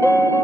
thank you.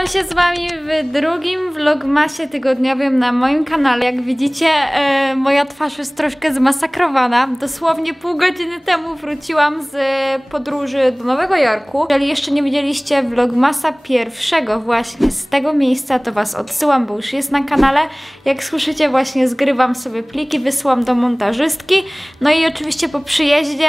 Witam się z Wami w drugim vlogmasie tygodniowym na moim kanale. Jak widzicie, e, moja twarz jest troszkę zmasakrowana. Dosłownie pół godziny temu wróciłam z podróży do Nowego Jorku. Jeżeli jeszcze nie widzieliście vlogmasa pierwszego właśnie z tego miejsca, to Was odsyłam, bo już jest na kanale. Jak słyszycie, właśnie zgrywam sobie pliki, wysyłam do montażystki. No i oczywiście po przyjeździe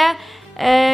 E,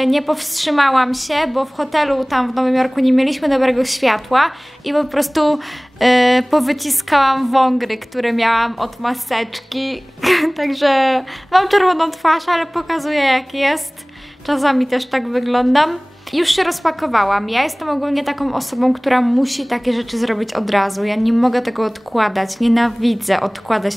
nie powstrzymałam się, bo w hotelu tam w Nowym Jorku nie mieliśmy dobrego światła i po prostu e, powyciskałam wągry, które miałam od maseczki. Także mam czerwoną twarz, ale pokazuję jak jest. Czasami też tak wyglądam. Już się rozpakowałam. Ja jestem ogólnie taką osobą, która musi takie rzeczy zrobić od razu. Ja nie mogę tego odkładać. Nienawidzę odkładać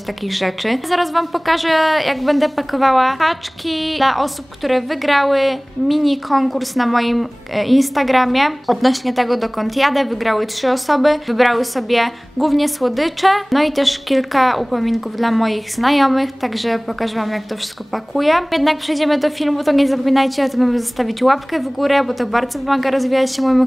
takich rzeczy. Zaraz Wam pokażę, jak będę pakowała paczki dla osób, które wygrały mini konkurs na moim e, Instagramie. Odnośnie tego, dokąd jadę, wygrały trzy osoby. Wybrały sobie głównie słodycze, no i też kilka upominków dla moich znajomych, także pokażę Wam, jak to wszystko pakuję. Jednak przejdziemy do filmu, to nie zapominajcie o tym, aby zostawić łapkę w górę, bo to bardzo pomaga rozwijać się mojemu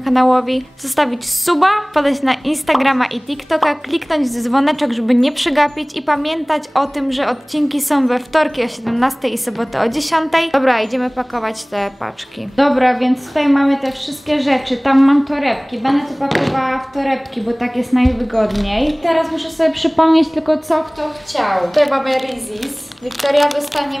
kanałowi. Zostawić suba, podać na Instagrama i TikToka, kliknąć w dzwoneczek, żeby nie przegapić i pamiętać o tym, że odcinki są we wtorki o 17 i sobotę o 10. Dobra, idziemy pakować te paczki. Dobra, więc tutaj mamy te wszystkie rzeczy. Tam mam torebki. Będę to pakowała w torebki, bo tak jest najwygodniej. Teraz muszę sobie przypomnieć tylko co kto chciał. Tutaj mamy Rizis. Wiktoria dostanie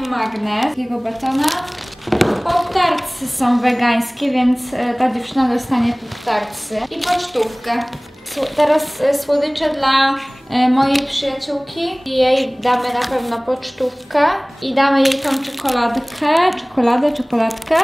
magnes, jego batona. Pop-tartsy są wegańskie, więc e, ta dziewczyna dostanie pop-tartsy. I pocztówkę. Teraz e, słodycze dla e, mojej przyjaciółki. Jej damy na pewno pocztówkę. I damy jej tą czekoladkę. Czekoladę, czekoladkę.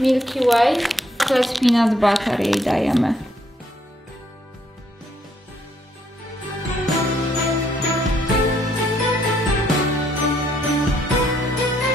Milky Way. Chocolate peanut butter jej dajemy.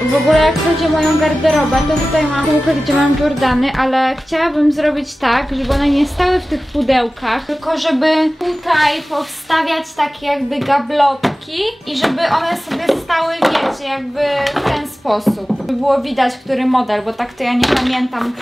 W ogóle jak chodzi o moją garderobę, to tutaj mam półkę, gdzie mam Jordany, ale chciałabym zrobić tak, żeby one nie stały w tych pudełkach, tylko żeby tutaj powstawiać takie jakby gablotki i żeby one sobie stały, wiecie, jakby w ten sposób. By było widać, który model, bo tak to ja nie pamiętam,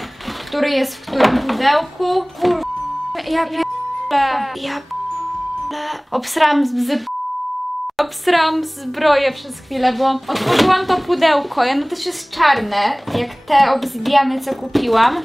który jest w którym pudełku. Kur... Ja p***le, ja p***le. Obsrałam z bzy Obsrałam zbroję przez chwilę, bo otworzyłam to pudełko i ono też jest czarne, jak te obsydiany, co kupiłam.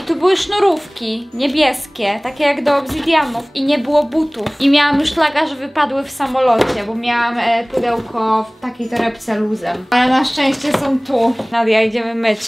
I tu były sznurówki niebieskie, takie jak do obsydianów i nie było butów. I miałam już laga, że wypadły w samolocie, bo miałam e, pudełko w takiej torebce luzem. Ale na szczęście są tu. Nadia, idziemy myć.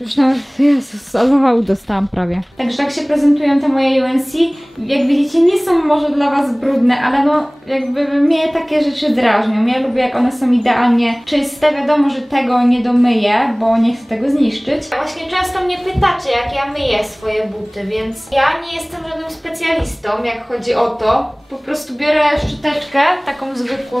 Już nawet, Jezus, zawału dostałam prawie. Także tak się prezentują te moje UNC. Jak widzicie, nie są może dla Was brudne, ale no jakby mnie takie rzeczy drażnią. Ja lubię jak one są idealnie czyste. Wiadomo, że tego nie domyję, bo nie chcę tego zniszczyć. Właśnie często mnie pytacie, jak ja myję swoje buty, więc ja nie jestem żadnym specjalistą, jak chodzi o to. Po prostu biorę szczoteczkę, taką zwykłą,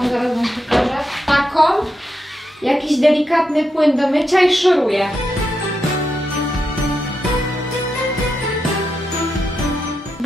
zaraz Wam pokażę. Taką, jakiś delikatny płyn do mycia i szoruję.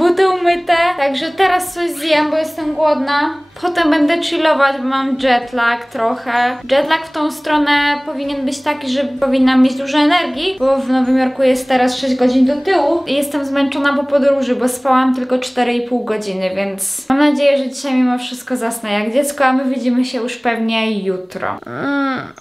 Buty umyte, także teraz coś zjem, bo jestem głodna. Potem będę chillować, bo mam jetlag trochę. Jetlag w tą stronę powinien być taki, że powinnam mieć dużo energii, bo w Nowym Jorku jest teraz 6 godzin do tyłu i jestem zmęczona po podróży, bo spałam tylko 4,5 godziny, więc mam nadzieję, że dzisiaj mimo wszystko zasnę jak dziecko, a my widzimy się już pewnie jutro. Mm,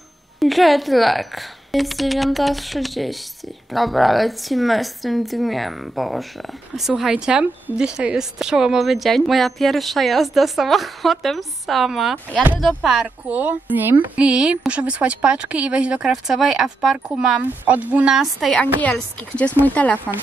jetlag. Jest 9.30. Dobra, lecimy z tym dniem, Boże. Słuchajcie, dzisiaj jest przełomowy dzień. Moja pierwsza jazda samochodem sama. Jadę do parku z nim i muszę wysłać paczki i wejść do krawcowej, a w parku mam o 12 angielski. Gdzie jest mój telefon?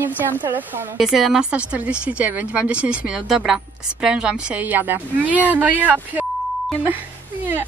Nie wzięłam telefonu. Jest 11.49, mam 10 minut. Dobra, sprężam się i jadę. Nie, no ja pier... Nie.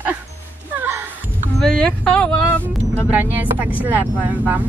Wyjechałam. Dobra, nie jest tak źle, powiem wam.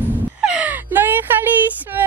No jechaliśmy!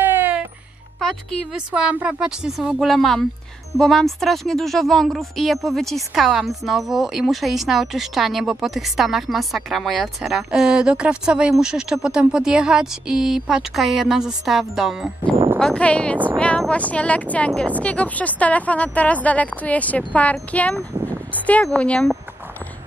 Paczki wysłałam, patrzcie co w ogóle mam. Bo mam strasznie dużo wągrów i je powyciskałam znowu i muszę iść na oczyszczanie, bo po tych stanach masakra moja cera. Yy, do krawcowej muszę jeszcze potem podjechać i paczka jedna została w domu. Okej, więc miałam właśnie lekcję angielskiego przez telefon, a teraz delektuję się parkiem z Tiaguniem.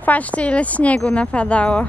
Patrzcie ile śniegu napadało.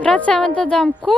Wracamy do domku.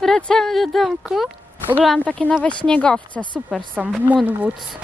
Wracamy do domku. W ogóle mam takie nowe śniegowce, super są, Moon Boots.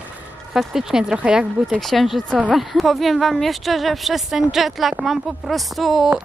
Faktycznie trochę jak buty księżycowe. Powiem wam jeszcze, że przez ten jetlag mam po prostu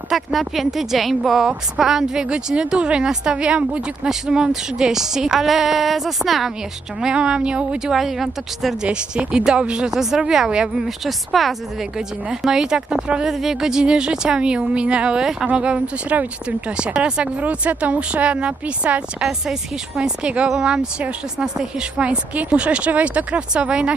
tak napięty dzień, bo spałam dwie godziny dłużej. Nastawiałam budzik na 7.30, ale zasnęłam jeszcze. Moja mama mnie obudziła 9.40 i dobrze to zrobiła. Ja bym jeszcze spała ze dwie godziny. No i tak naprawdę dwie godziny życia mi uminęły, a mogłabym coś robić w tym czasie. Teraz jak wrócę, to muszę napisać esej z hiszpańskiego, bo mam dzisiaj o 16 hiszpański. Muszę jeszcze wejść do krawcowej na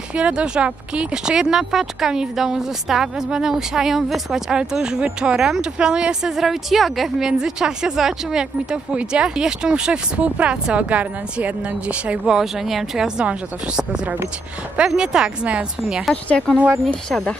chwilę do żabki. Jeszcze jedna paczka mi w domu została, więc będę musiała ją wysłać, ale to już wieczorem. Czy planuję sobie zrobić jogę w międzyczasie? Zobaczymy jak mi to pójdzie. I jeszcze muszę współpracę ogarnąć jedną dzisiaj. Boże, nie wiem czy ja zdążę to wszystko zrobić. Pewnie tak, znając mnie. Patrzcie jak on ładnie wsiada.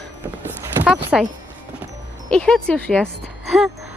Hopsaj. I hyc już jest.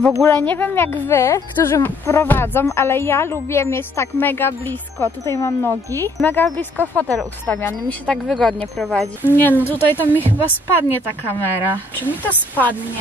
W ogóle nie wiem jak wy, którzy prowadzą, ale ja lubię mieć tak mega blisko. Tutaj mam nogi. Mega blisko fotel ustawiony. Mi się tak wygodnie prowadzi. Nie no, tutaj to mi chyba spadnie ta kamera. Czy mi to spadnie?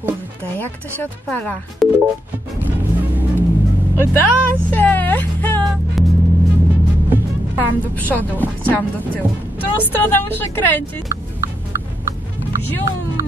Kurde, jak to się odpala? Udało się! Chciałam do przodu, a chciałam do tyłu. W tą stronę muszę kręcić. Zium!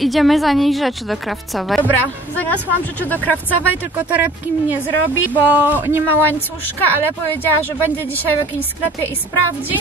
Idziemy zanieść rzeczy do krawcowej. Dobra, zaniosłam rzeczy do krawcowej, tylko torebki mi nie zrobi, bo nie ma łańcuszka, ale powiedziała, że będzie dzisiaj w jakimś sklepie i sprawdzi.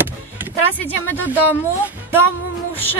Teraz jedziemy do domu. Domu muszę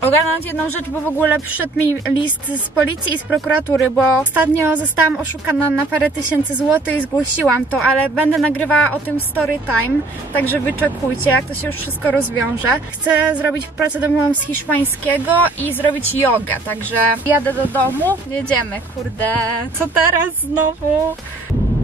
ogarnąć jedną rzecz, bo w ogóle przyszedł mi list z policji i z prokuratury, bo ostatnio zostałam oszukana na parę tysięcy złotych i zgłosiłam to, ale będę nagrywała o tym story time, także wyczekujcie, jak to się już wszystko rozwiąże. Chcę zrobić pracę domową z hiszpańskiego i zrobić jogę, także jadę do domu, jedziemy, kurde, co teraz znowu?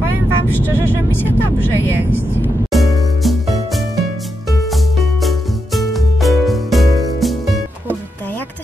Powiem wam szczerze, że mi się dobrze jeździ.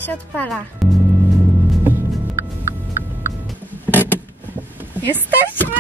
Się odpala? Jesteśmy!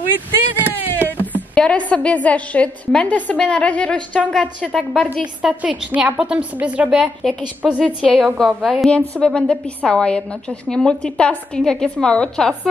We did it! Biorę sobie zeszyt. Będę sobie na razie rozciągać się tak bardziej statycznie, a potem sobie zrobię jakieś pozycje jogowe, więc sobie będę pisała jednocześnie. Multitasking, jak jest mało czasu.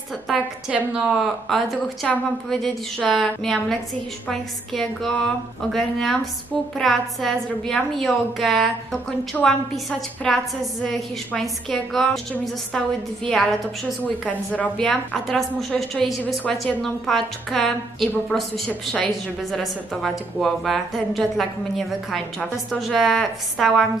Tak ciemno, ale tylko chciałam Wam powiedzieć, że miałam lekcję hiszpańskiego, ogarniałam współpracę, zrobiłam jogę, dokończyłam pisać pracę z hiszpańskiego. Jeszcze mi zostały dwie, ale to przez weekend zrobię. A teraz muszę jeszcze iść wysłać jedną paczkę i po prostu się przejść, żeby zresetować głowę. Ten jetlag mnie wykańcza. Przez to, że wstałam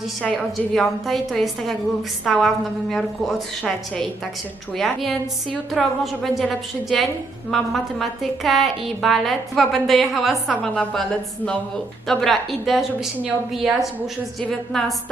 dzisiaj o dziewiątej, to jest tak jakbym wstała w Nowym Jorku o trzeciej i tak się czuję. Więc jutro może będzie lepszy dzień. Mam matematykę i balet. Chyba będę jechała sama na balet znowu. Dobra, idę, żeby się nie obijać, bo już jest 19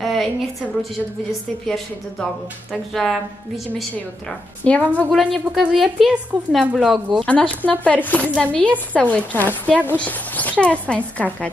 e, i nie chcę wrócić o 21 do domu. Także widzimy się jutro. Ja Wam w ogóle nie pokazuję piesków na vlogu, a nasz knopersik z nami jest cały czas. Jaguś, przestań skakać.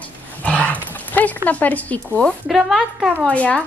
Cześć knopersiku. Gromadka moja.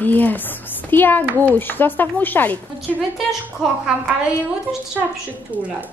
Jezus, Tiaguś, zostaw mój szalik. No ciebie też kocham, ale jego też trzeba przytulać.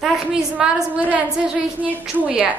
Tak mi zmarzły ręce, że ich nie czuję.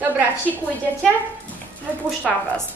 Dobra, siku idziecie? Wypuszczam was.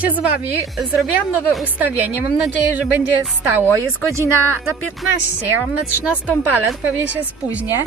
Się z Wami. Zrobiłam nowe ustawienie. Mam nadzieję, że będzie stało. Jest godzina za 15. Ja mam na 13 balet, pewnie się spóźnię.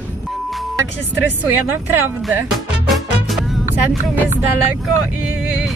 Tak się stresuję, naprawdę. Centrum jest daleko i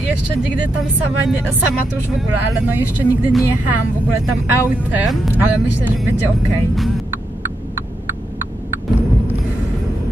jeszcze nigdy tam sama, nie, sama to już w ogóle, ale no jeszcze nigdy nie jechałam w ogóle tam autem, ale myślę, że będzie ok.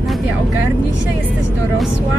Nadia, ogarnij się, jesteś dorosła.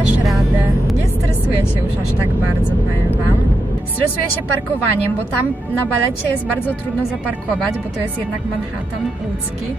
Dasz radę. Nie stresuję się już aż tak bardzo, powiem wam. Stresuję się parkowaniem, bo tam na balecie jest bardzo trudno zaparkować, bo to jest jednak Manhattan łódzki.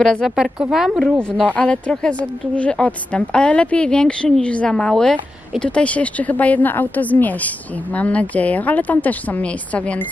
Dobra, zaparkowałam równo, ale trochę za duży odstęp, ale lepiej większy niż za mały. I tutaj się jeszcze chyba jedno auto zmieści, mam nadzieję, ale tam też są miejsca, więc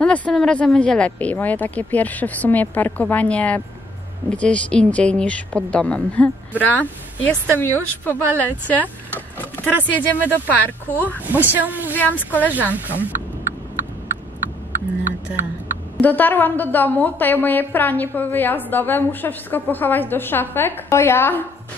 no następnym razem będzie lepiej. Moje takie pierwsze w sumie parkowanie gdzieś indziej niż pod domem. Dobra, jestem już po balecie. Teraz jedziemy do parku, bo się umówiłam z koleżanką. No tak. Dotarłam do domu, tutaj moje pranie powyjazdowe, muszę wszystko pochować do szafek. To ja.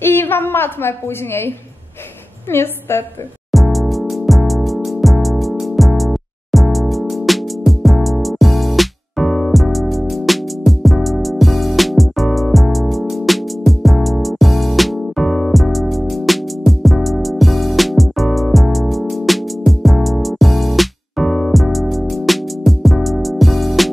I wam matmę później. Niestety.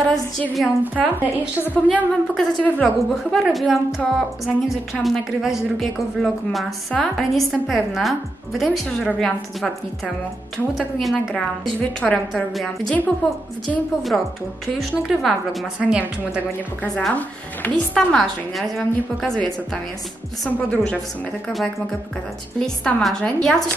Zaraz dziewiąta. I jeszcze zapomniałam Wam pokazać we vlogu, bo chyba robiłam to zanim zaczęłam nagrywać drugiego vlogmasa, ale nie jestem pewna. Wydaje mi się, że robiłam to dwa dni temu. Czemu tego nie nagrałam? Gdzieś wieczorem to robiłam. W dzień, po, po, w dzień powrotu, czy już nagrywałam vlogmasa, nie wiem czemu tego nie pokazałam. Lista marzeń, na razie Wam nie pokazuję co tam jest. To są podróże w sumie, ten kawałek mogę pokazać. Lista marzeń. Ja coś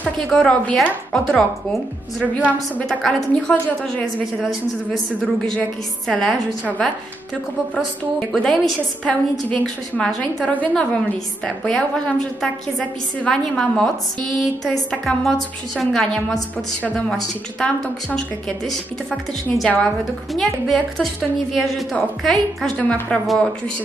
takiego robię od roku. Zrobiłam sobie tak, ale to nie chodzi o to, że jest, wiecie, 2022, że jakieś cele życiowe, tylko po prostu jak udaje mi się spełnić większość marzeń, to robię nową listę, bo ja uważam, że takie zapisywanie ma moc i to jest taka moc przyciągania, moc podświadomości. Czytałam tą książkę kiedyś i to faktycznie działa według mnie. Jakby jak ktoś w to nie wierzy, to okay. każdy ma prawo oczywiście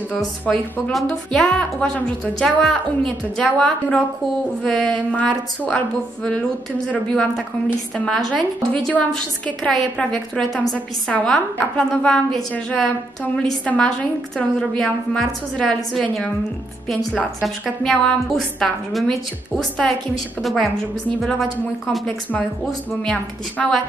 do swoich poglądów. Ja uważam, że to działa, u mnie to działa. W tym roku w marcu albo w lutym zrobiłam taką listę marzeń. Odwiedziłam wszystkie kraje prawie, które tam zapisałam, a planowałam, wiecie, że tą listę marzeń, którą zrobiłam w marcu, zrealizuję, nie wiem, w 5 lat. Na przykład miałam usta, żeby mieć usta, jakie mi się podobają, żeby zniwelować mój kompleks małych ust, bo miałam kiedyś małe.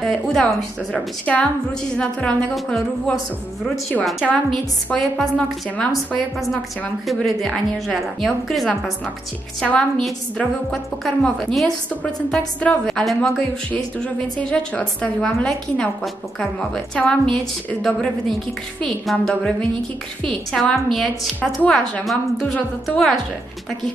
E, udało mi się to zrobić. Chciałam wrócić do naturalnego koloru włosów. Wróciłam. Chciałam mieć swoje paznokcie. Mam swoje paznokcie, mam hybrydy, a nie żele. Nie obgryzam paznokci. Chciałam mieć zdrowy układ pokarmowy. Nie jest w 100% zdrowy, ale mogę już jeść dużo więcej rzeczy. Odstawiłam leki na układ pokarmowy. Chciałam mieć dobre wyniki krwi. Mam dobre wyniki krwi. Chciałam mieć tatuaże. Mam dużo tatuaży. Takich,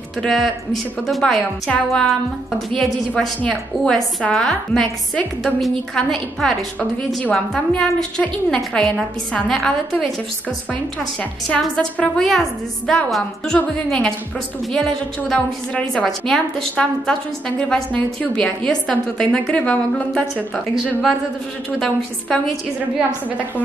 które mi się podobają. Chciałam odwiedzić właśnie USA, Meksyk, Dominikanę i Paryż. Odwiedziłam. Tam miałam jeszcze inne kraje napisane, ale to wiecie, wszystko w swoim czasie. Chciałam zdać prawo jazdy, zdałam. Dużo by wymieniać, po prostu wiele rzeczy udało mi się zrealizować. Miałam też tam zacząć nagrywać na YouTubie. Jestem tutaj, nagrywam, oglądacie to. Także bardzo dużo rzeczy udało mi się spełnić i zrobiłam sobie taką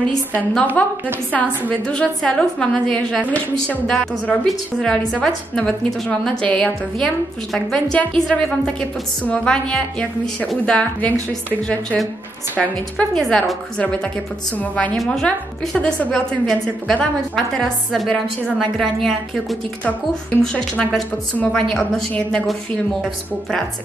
listę nową. Zapisałam sobie dużo celów. Mam nadzieję, że również mi się uda to zrobić, zrealizować. Nawet nie to, że mam nadzieję, ja to wiem, że tak będzie. I zrobię Wam takie podsumowanie, jak mi się uda większość z tych rzeczy spełnić. Pewnie za rok zrobię takie podsumowanie może i wtedy sobie o tym więcej pogadamy. A teraz zabieram się za nagranie kilku TikToków i muszę jeszcze nagrać podsumowanie odnośnie jednego filmu współpracy,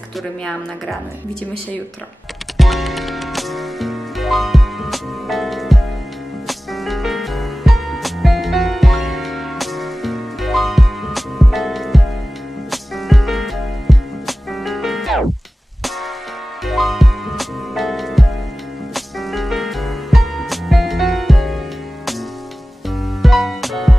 który miałam nagrany. Widzimy się jutro.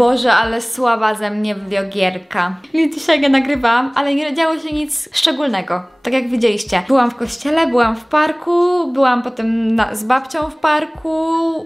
Boże, ale słaba ze mnie vlogierka. Dzisiaj nagrywałam, ale nie działo się nic szczególnego. Tak jak widzieliście. Byłam w kościele, byłam w parku, byłam potem na, z babcią w parku,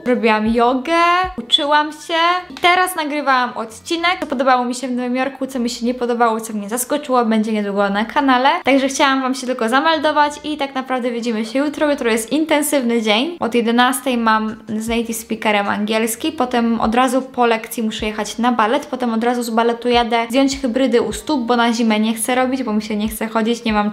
robiłam jogę, uczyłam się. I teraz nagrywałam odcinek, co podobało mi się w Nowym Jorku, co mi się nie podobało, co mnie zaskoczyło, będzie niedługo na kanale. Także chciałam Wam się tylko zameldować i tak naprawdę widzimy się jutro. Jutro jest intensywny dzień. Od 11 mam z native speakerem angielski, potem od razu po lekcji muszę jechać na balet, potem od razu z baletu jadę zdjąć hybrydy u stóp, bo na zimę nie chcę robić, bo mi się nie chce chodzić, nie mam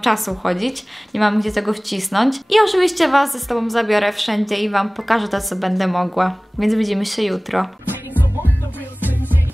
czasu chodzić, nie mam gdzie tego wcisnąć. I oczywiście Was ze sobą zabiorę wszędzie i Wam pokażę to, co będę mogła. Więc widzimy się jutro.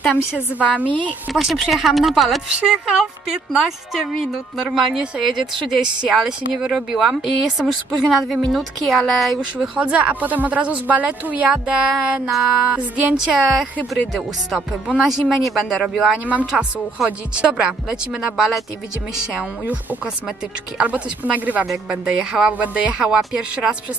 Witam się z Wami. Właśnie przyjechałam na balet. Przyjechałam w 15 minut. Normalnie się jedzie 30, ale się nie wyrobiłam. I jestem już spóźniona dwie minutki, ale już wychodzę, a potem od razu z baletu jadę na zdjęcie hybrydy u stopy, bo na zimę nie będę robiła, nie mam czasu chodzić. Dobra, lecimy na balet i widzimy się już u kosmetyczki. Albo coś ponagrywam, jak będę jechała, bo będę jechała pierwszy raz przez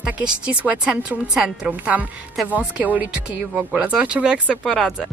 takie ścisłe centrum-centrum. Tam te wąskie uliczki i w ogóle. Zobaczymy, jak sobie poradzę.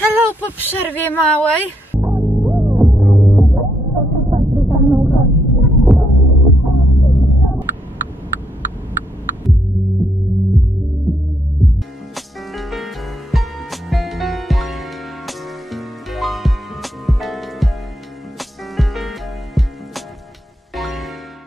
Hello po przerwie małej.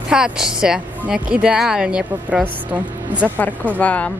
Patrzcie, jak idealnie po prostu zaparkowałam.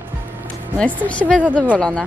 No jestem siebie zadowolona.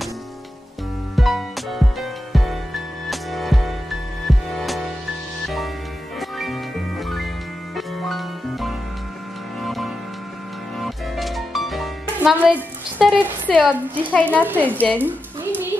Cztery psy od dzisiaj na tydzień. Mimi,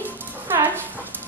chodź.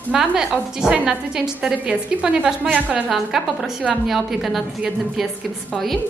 Mamy od dzisiaj na tydzień cztery pieski, ponieważ moja koleżanka poprosiła mnie o opiekę nad jednym pieskiem swoim.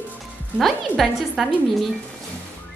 No i będzie z nami Mimi.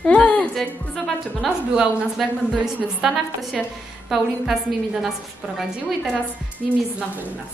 Na tydzień. Zobaczymy. Ona już była u nas, bo jak my byliśmy w Stanach, to się Paulinka z Mimi do nas przyprowadziły i teraz Mimi znowu u nas.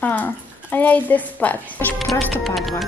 A, a ja idę spać. Już prosto padła.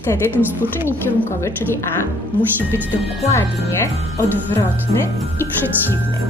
Wtedy ten współczynnik kierunkowy, czyli A, musi być dokładnie odwrotny i przeciwny.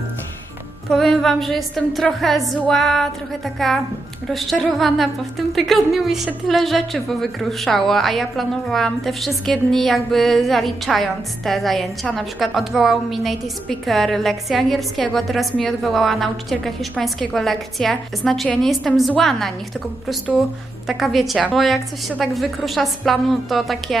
Powiem Wam, że jestem trochę zła, trochę taka rozczarowana, bo w tym tygodniu mi się tyle rzeczy powykruszało, a ja planowałam te wszystkie dni jakby zaliczając te zajęcia. Na przykład odwołał mi native speaker lekcję angielskiego, teraz mi odwołała nauczycielka hiszpańskiego lekcję. Znaczy ja nie jestem zła na nich, tylko po prostu taka wiecie, bo jak coś się tak wykrusza z planu, to takie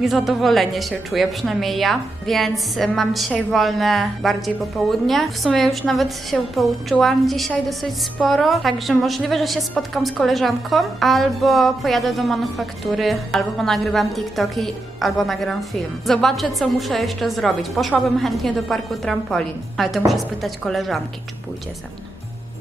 niezadowolenie się czuję, przynajmniej ja. Więc mam dzisiaj wolne bardziej popołudnie. W sumie już nawet się pouczyłam dzisiaj dosyć sporo, także możliwe, że się spotkam z koleżanką, albo pojadę do manufaktury, albo ponagrywam TikToki, albo nagram film. Zobaczę, co muszę jeszcze zrobić. Poszłabym chętnie do parku trampolin, ale to muszę spytać koleżanki, czy pójdzie ze mną.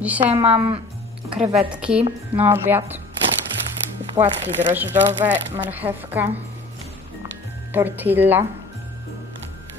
Dzisiaj mam krewetki na obiad, płatki drożdżowe, marchewka, tortilla.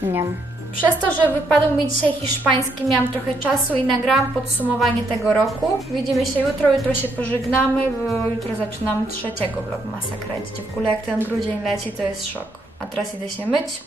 Niam. Przez to, że wypadł mi dzisiaj hiszpański, miałam trochę czasu i nagrałam podsumowanie tego roku. Widzimy się jutro, jutro się pożegnamy, bo jutro zaczynam trzeciego vlogmasa kręcić. W ogóle jak ten grudzień leci, to jest szok. A teraz idę się myć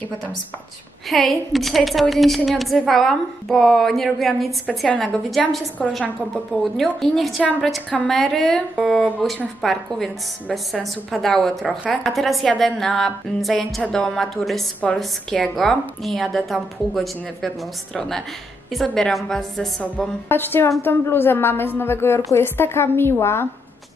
i potem spać. Hej, dzisiaj cały dzień się nie odzywałam, bo nie robiłam nic specjalnego. Widziałam się z koleżanką po południu i nie chciałam brać kamery, bo byłyśmy w parku, więc bez sensu padało trochę. A teraz jadę na mm, zajęcia do matury z polskiego i jadę tam pół godziny w jedną stronę. I zabieram Was ze sobą. Patrzcie, mam tą bluzę mamy z Nowego Jorku, jest taka miła.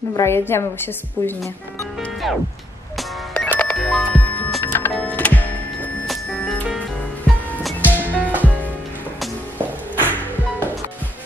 Dobra, jedziemy, bo się spóźnię.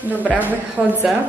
Dobra, wychodzę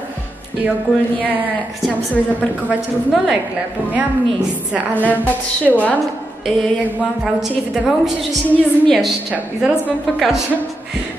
i ogólnie chciałam sobie zaparkować równolegle, bo miałam miejsce, ale patrzyłam, y, jak byłam w aucie i wydawało mi się, że się nie zmieszczę. I zaraz Wam pokażę,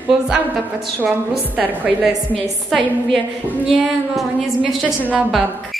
bo z auta patrzyłam w lusterko, ile jest miejsca i mówię, nie no, nie zmieszczę się na bank.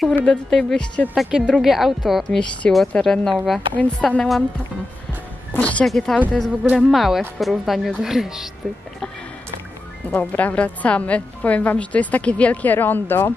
Kurde, tutaj byście takie drugie auto mieściło terenowe, więc stanęłam tam. Patrzcie, jakie to auto jest w ogóle małe w porównaniu do reszty. Dobra, wracamy. Powiem Wam, że to jest takie wielkie rondo.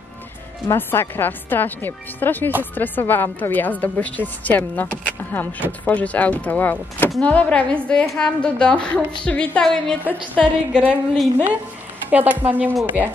Masakra, strasznie, strasznie się stresowałam tą jazdą, bo jeszcze jest ciemno. Aha, muszę otworzyć auto, wow. No dobra, więc dojechałam do domu, przywitały mnie te cztery gremliny. Ja tak na nie mówię.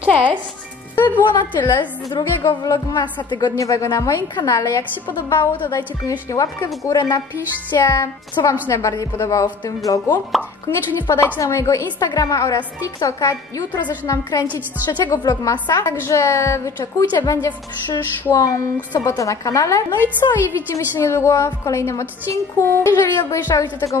Cześć! To by było na tyle z drugiego vlogmasa tygodniowego na moim kanale. Jak się podobało, to dajcie koniecznie łapkę w górę, napiszcie, co Wam się najbardziej podobało w tym vlogu. Koniecznie wpadajcie na mojego Instagrama oraz TikToka. Jutro zaczynam kręcić trzeciego vlogmasa, także wyczekujcie, będzie w przyszłą sobotę na kanale. No i co? I widzimy się niedługo w kolejnym odcinku. Jeżeli obejrzałeś do tego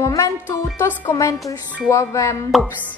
momentu, to skomentuj słowem ups.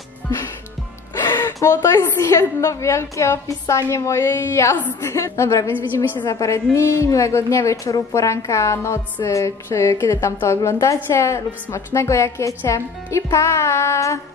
Bo to jest jedno wielkie opisanie mojej jazdy. Dobra, więc widzimy się za parę dni. Miłego dnia, wieczoru, poranka, nocy, czy kiedy tam to oglądacie, lub smacznego jak jecie. I pa!